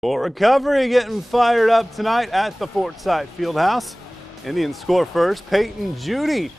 Fort Recovery getting fired up tonight at the Forsyth Fieldhouse. Indians score first. Peyton Judy,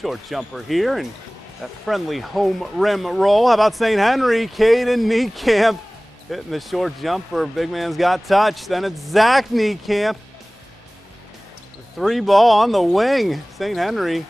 short jumper here, and that friendly home rim roll. How about St. Henry? Caden Niekamp hitting the short jumper. Big man's got touch. Then it's Zach Niekamp. The three ball on the wing. St. Henry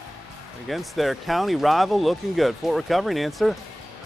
against their county rival looking good. Fort Recovery answer.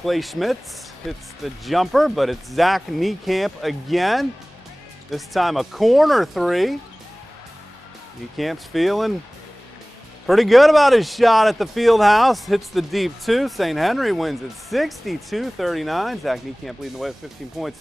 Clay Schmitz hits the jumper, but it's Zach Niekamp again. This time a corner three. Niekamp's feeling pretty good about his shot at the field house. Hits the deep two. St. Henry wins it 62-39. Zach Niekamp leading the way with 15 points,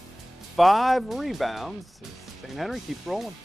five rebounds. St. Henry keeps rolling.